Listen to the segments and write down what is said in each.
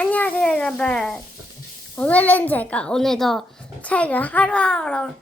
안녕하세요 여러분 오늘은 제가 오늘도 책을 하루하루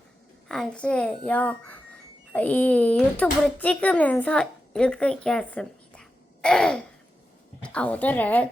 한씩 영, 이 유튜브를 찍으면서 읽겠습니다 아, 오늘은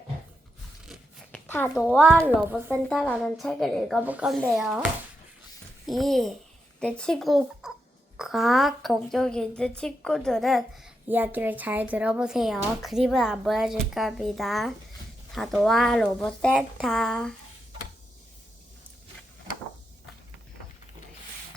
타도와 로봇센터라는 책을 읽어볼 건데요 이 내 친구 과학 경력이 있는 친구들은 이야기를 잘 들어보세요. 그림은 안 보여줄까 합니다. 사도와 로봇 센터.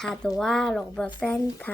사도와 로봇 센터.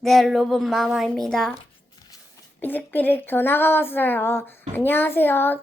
네, 로봇 마마입니다. 삐릭삐릭 전화가 왔어요. 안녕하세요.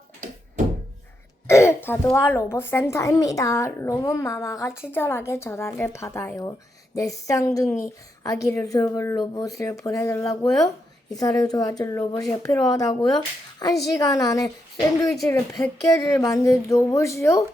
다도와 로봇 센터입니다. 로봇 마마가 친절하게 전화를 받아요. 내 쌍둥이 아기를 돌볼 로봇을 보내달라고요? 이사를 도와줄 로봇이 필요하다고요? 한 시간 안에 샌드위치를 100개를 만들 로봇이요?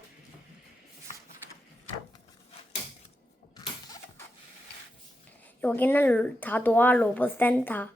여기는 다도와 로봇 센터.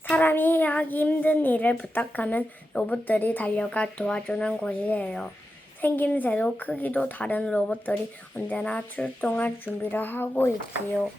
사람이 하기 힘든 일을 부탁하면 로봇들이 달려가 도와주는 곳이에요. 생김새도 크기도 다른 로봇들이 언제나 출동할 준비를 하고 있지요.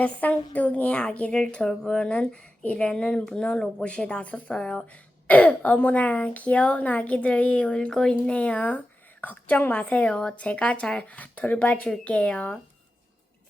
내 쌍둥이 아기를 돌보는 일에는 문어 로봇이 나섰어요. 어머나 귀여운 아기들이 울고 있네요. 걱정 마세요. 제가 잘 돌봐줄게요.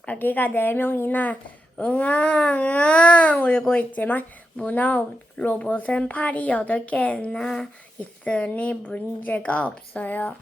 아기가 네 명이나 응앙 응앙 울고 있지만 문어 로봇은 팔이 여덟 개나 있으니 문제가 없어요.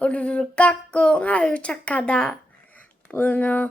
우르르 까꿍 아유 착하다. 문어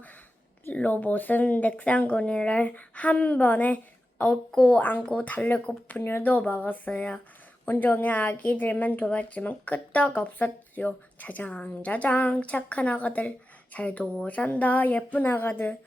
로봇은 넥상군이를 한 번에 얻고 안고 달래고 분유도 먹었어요. 온종일 아기들만 돌봤지만 끄떡 없었지요. 자장 자장 착한 아가들 잘도 산다 예쁜 아가들.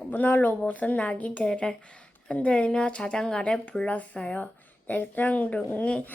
문어 로봇은 아기들을 흔들며 자장가를 불렀어요. 넥상둥이는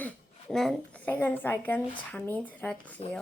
새근새근 잠이 들었지요.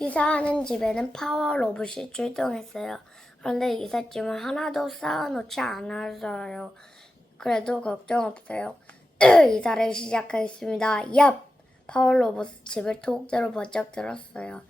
이사하는 집에는 파워 로봇이 출동했어요. 그런데 이삿짐을 하나도 쌓아놓지 않았어요. 그래도 걱정 없어요. 이사를 시작하겠습니다. 얍! 파워 로봇 집을 통째로 번쩍 들었어요.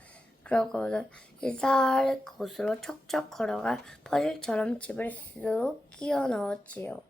그러고는 이사할 곳으로 척척 걸어가 퍼즐처럼 집을 쓱 끼워 넣었지요.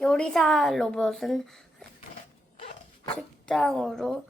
요리사 로봇은 식당으로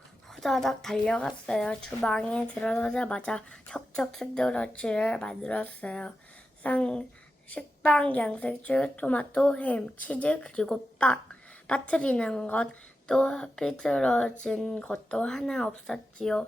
후다닥 달려갔어요. 주방에 들어서자마자 척척 샌드위치를 만들었어요. 쌍, 식빵, 양배추, 토마토, 햄, 치즈, 그리고 빵. 빠뜨리는 것, 또 삐뚤어진 것도 하나 없었지요.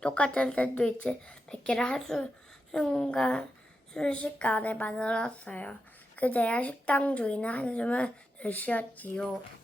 똑같은 샌드위치 100개를 한 수, 순간, 순식간에 만들었어요. 그제야 식당 주인은 한숨을 내쉬었지요.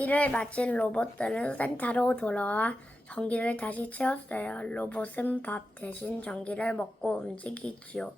일을 마친 로봇들은 센터로 돌아와 전기를 다시 채웠어요. 로봇은 밥 대신 전기를 먹고 움직이지요.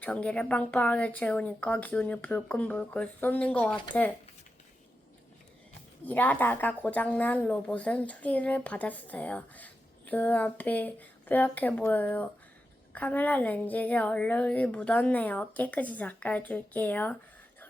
전기를 빵빵하게 채우니까 기운이 불끈불끈 쏟는 것 같아. 일하다가 고장난 로봇은 수리를 받았어요. 눈앞이 뾰약해 보여요. 카메라 렌즈에 얼룩이 묻었네요. 깨끗이 닦아줄게요.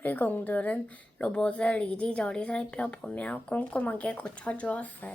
소리공들은 로봇을 이리저리 살펴보며 꼼꼼하게 고쳐주었어요.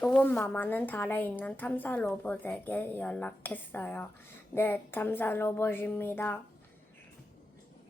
로봇 마마는 달에 있는 탐사 로봇에게 연락했어요. 네, 탐사 로봇입니다.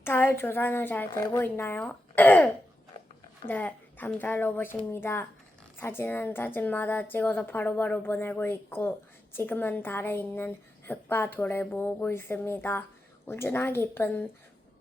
달 조사는 잘 되고 있나요? 네, 탐사 로봇입니다. 사진은 사진마다 찍어서 바로바로 보내고 있고 지금은 달에 있는 흙과 돌을 모으고 있습니다. 우주나 깊은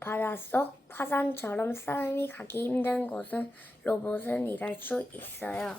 바닷속 화산처럼 사람이 가기 힘든 곳은 로봇은 일할 수 있어요.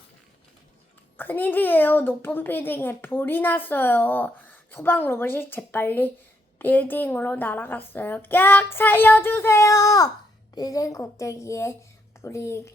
큰일이에요. 높은 빌딩에 불이 났어요. 소방 로봇이 재빨리 빌딩으로 날아갔어요. 깍 살려주세요. 빌딩 꼭대기에 불이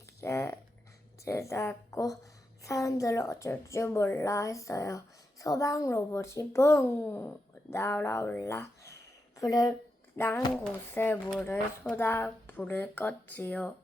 쬐쬐고 사람들은 어쩔 줄 몰라 했어요. 소방 로봇이 붕 날아올라 불을 난 곳에 물을 쏟아 불을 껐지요.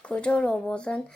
구조 로봇은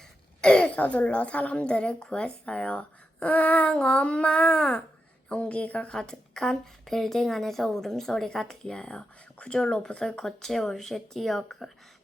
서둘러 사람들을 구했어요. 으앙, 엄마! 연기가 가득한 빌딩 안에서 울음소리가 들려요. 구조 로봇을 거침없이 뛰어,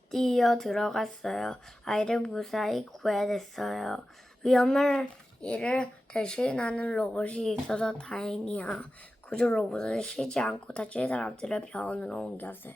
뛰어 들어갔어요. 아이를 무사히 구해냈어요. 위험을 일을 대신하는 로봇이 있어서 다행이야. 구조 로봇은 쉬지 않고 다친 사람들을 병원으로 옮겼어요.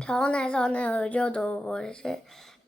병원에서는 의료 로봇이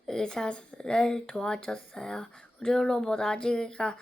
의사를 도와줬어요. 의료 로봇 아직가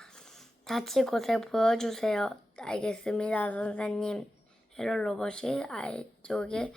다친 곳을 보여주세요. 알겠습니다, 선생님. 의료 로봇이 아이 쪽에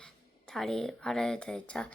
다리 팔을 들자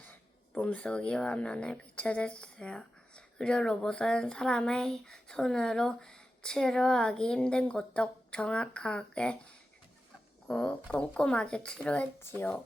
몸속이 화면에 비춰졌어요. 의료 로봇은 사람의 손으로 치료하기 힘든 곳도 정확하게 고- 꼼꼼하게 치료했지요.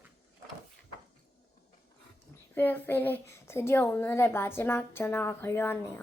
필필이 드디어 오늘의 마지막 전화가 걸려왔네요.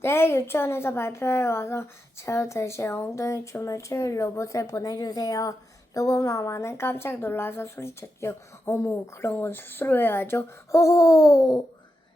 내일 유치원에서 발표회 와서 저 대신 엉덩이 춤을 출 로봇을 보내주세요. 로봇 마마는 깜짝 놀라서 소리쳤죠. 어머 그런 건 스스로 해야죠. 호호.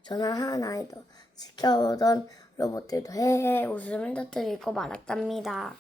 전화 하나에도 지켜보던 로봇들도 헤헤 웃음을 터뜨리고 말았답니다.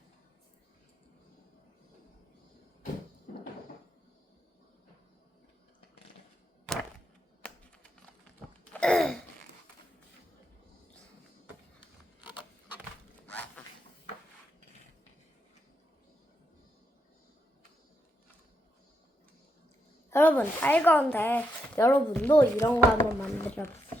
여러분 타이거인데 여러분도 이런 거 한번 만들어 보세요.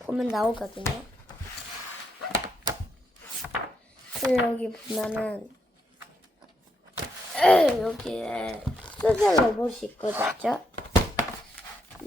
보면 나오거든요. 여기 보면은 여기에 수제 로봇이 있거든요.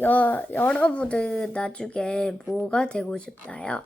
여, 여러분들 나중에 뭐가 되고 싶나요?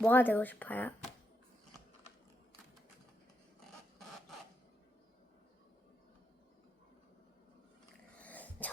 뭐가 되고 싶어요?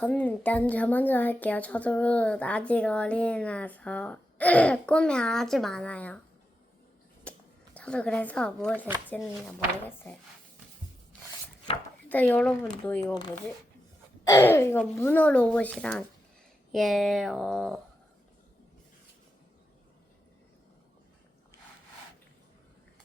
저는 일단 저 먼저 할게요. 저도 아직 어린이라서 꿈이 아주 많아요. 저도 그래서 뭘 될지는 모르겠어요. 일단 여러분도 이거 뭐지? 이거 문어 로봇이랑 얘 어.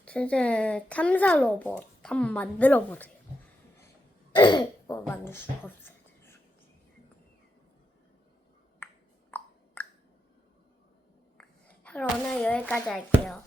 진짜 탐사 로봇 한번 만들어 보세요. 이거 만들 수가 없어요. 그럼 오늘 여기까지 할게요.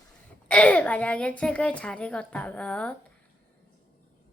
만약에 책을 잘 읽었다면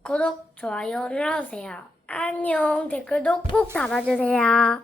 구독, 좋아요 눌러주세요. 안녕 댓글도 꼭 달아주세요.